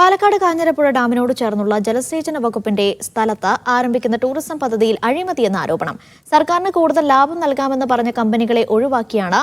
പാലക്കാട് കാഞ്ഞിരപ്പുഴ ഡാമിനോട് ചേർന്നുള്ള ജലസേചന വകുപ്പിന്റെ സ്ഥലത്ത് ആരംഭിക്കുന്ന ടൂറിസം പദ്ധതിയിൽ അഴിമതിയെന്ന ആരോപണം. സർക്കാരിന് കൂടുതൽ ലാഭം നൽകാമെന്ന് പറഞ്ഞ കമ്പനികളെ ഒഴിവാക്കിയാണ്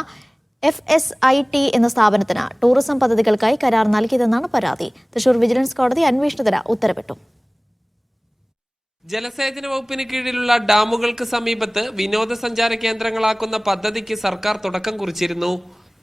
എഫ് എസ് ഐ ടി എന്ന സ്ഥാപനത്തിന് ടൂറിസം പദ്ധതികൾക്കായി കരാർ നൽകിയതെന്നാണ് പരാതി. തൃശൂർ വിജിലൻസ് കോടതി അന്വേഷണത്തിന് ഉത്തരവിട്ടു. ജലസേചന വകുപ്പിന് കീഴിലുള്ള ഡാമുകൾക്ക് സമീപത്ത് വിനോദസഞ്ചാര കേന്ദ്രങ്ങളാക്കുന്ന പദ്ധതിക്ക് സർക്കാർ തുടക്കം കുറിച്ചിരുന്നു.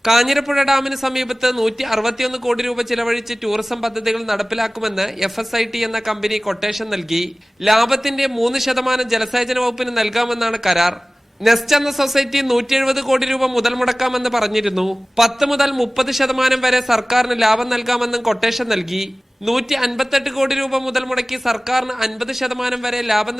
കാഞ്ഞിരപ്പുഴ ഡാമിന് സമീപത്ത് നൂറ്റി അറുപത്തിയൊന്ന് കോടി രൂപ ചിലവഴിച്ച് ടൂറിസം പദ്ധതികൾ നടപ്പിലാക്കുമെന്ന് എഫ് എസ് ഐ ടി എന്ന കമ്പനി കൊട്ടേഷൻ നൽകി. ലാഭത്തിന്റെ മൂന്ന് ശതമാനം ജലസേചന വകുപ്പിന് നൽകാമെന്നാണ് കരാർ. നെസ്റ്റ് എന്ന സൊസൈറ്റി നൂറ്റി എഴുപത് കോടി രൂപ മുതൽ മുടക്കാമെന്ന് പറഞ്ഞിരുന്നു. പത്ത് മുതൽ മുപ്പത് ശതമാനം വരെ സർക്കാരിന് ലാഭം നൽകാമെന്നും കൊട്ടേഷൻ നൽകി. നൂറ്റി അൻപത്തെട്ട് കോടി രൂപ മുതൽ മുടക്കി സർക്കാരിന് അൻപത് ശതമാനം വരെ ലാഭം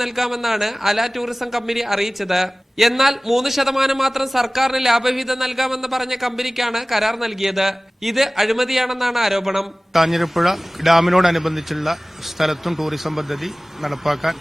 നൽകാമെന്നാണ് അല ടൂറിസം കമ്പനി അറിയിച്ചത്. എന്നാൽ മൂന്ന് ശതമാനം മാത്രം സർക്കാരിന് ലാഭവിഹിതം നൽകാമെന്ന് പറഞ്ഞ കമ്പനിക്കാണ് കരാർ നൽകിയത്. ഇത് അഴിമതിയാണെന്നാണ് ആരോപണം. കാഞ്ഞിരപ്പുഴ ഡാമിനോടനുബന്ധിച്ചുള്ള സ്ഥലത്തും ടൂറിസം പദ്ധതി നടപ്പാക്കാൻ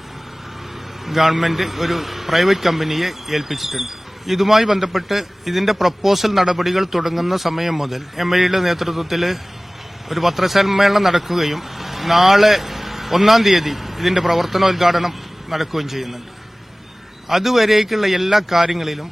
ഗവൺമെന്റ് ഒരു പ്രൈവറ്റ് കമ്പനിയെ ഏൽപ്പിച്ചിട്ടുണ്ട്. ഇതുമായി ബന്ധപ്പെട്ട് ഇതിന്റെ പ്രപ്പോസൽ നടപടികൾ തുടങ്ങുന്ന സമയം മുതൽ എം എ യുടെ നേതൃത്വത്തിൽ ഒരു പത്രസമ്മേളനം നടക്കുകയും നാളെ ഒന്നാം തീയതി ഇതിന്റെ പ്രവർത്തനോദ്ഘാടനം നടക്കുകയും ചെയ്യുന്നുണ്ട്. അതുവരേക്കുള്ള എല്ലാ കാര്യങ്ങളിലും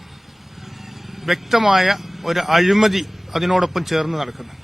വ്യക്തമായ ഒരു അഴിമതി അതിനോടൊപ്പം ചേർന്ന് നടക്കുന്നു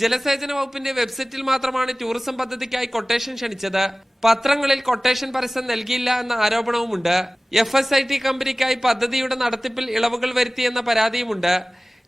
ജലസേചന വകുപ്പിന്റെ വെബ്സൈറ്റിൽ മാത്രമാണ് ടൂറിസം പദ്ധതിക്കായി കൊട്ടേഷൻ ക്ഷണിച്ചത്. പത്രങ്ങളിൽ കൊട്ടേഷൻ പരസ്യം നൽകിയില്ല എന്ന ആരോപണവുമുണ്ട്. എഫ് എസ് ഐ ടി കമ്പനിക്കായി പദ്ധതിയുടെ നടത്തിപ്പിൽ ഇളവുകൾ വരുത്തിയെന്ന പരാതിയുമുണ്ട്.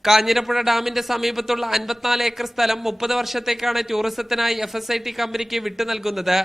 കാഞ്ഞിരപ്പുഴ ഡാമിന്റെ സമീപത്തുള്ള അൻപത്തിനാല് ഏക്കർ സ്ഥലം മുപ്പത് വർഷത്തേക്കാണ് ടൂറിസത്തിനായി എഫ് എസ് ഐ ടി കമ്പനിക്ക് വിട്ടു നൽകുന്നത്.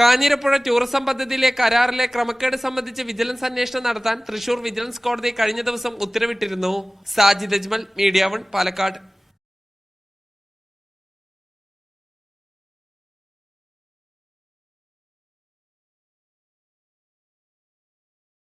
കാഞ്ഞിരപ്പുഴ ടൂറിസം പദ്ധതിയിലെ കരാറിലെ ക്രമക്കേട് സംബന്ധിച്ച് വിജിലൻസ് അന്വേഷണം നടത്താൻ തൃശൂർ വിജിലൻസ് കോടതി കഴിഞ്ഞ ദിവസം ഉത്തരവിട്ടിരുന്നു. Sajid Ajmal media one Palakkad.